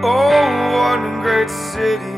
Oh, and great city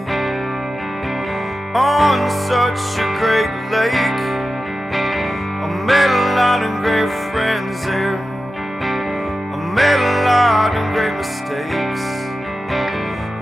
on such a great lake. I made a lot of great friends there. I made a lot of great mistakes.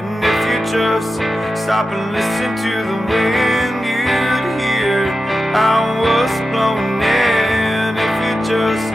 And if you just stop and listen to the wind, you'd hear I was blowing in. If you just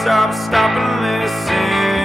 stop, stop and listen,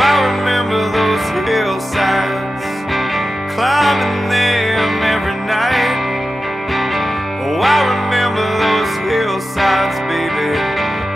I remember those hillsides, climbing them every night. Oh, I remember those hillsides, baby.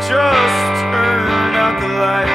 Just turn out the light.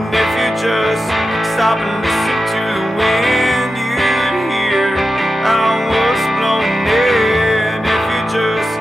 And if you just stop and listen to the wind, you'd hear I was blowing in. If you just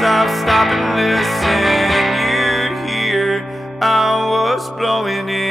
stop, stop and listen, you'd hear I was blowing in.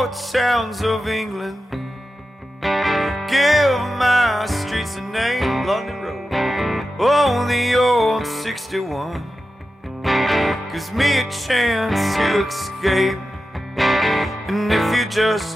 Oh, towns of England, give my streets a name, London Road. Oh, the old 61 gives me a chance to escape. And if you just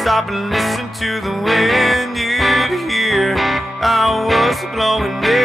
stop and listen to the wind, you'd hear I was blowing in.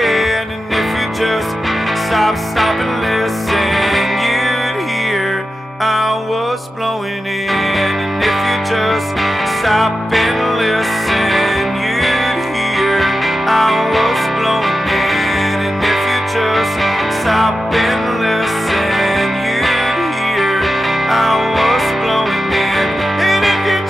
stop and You hear I was blowing in. And if you just stop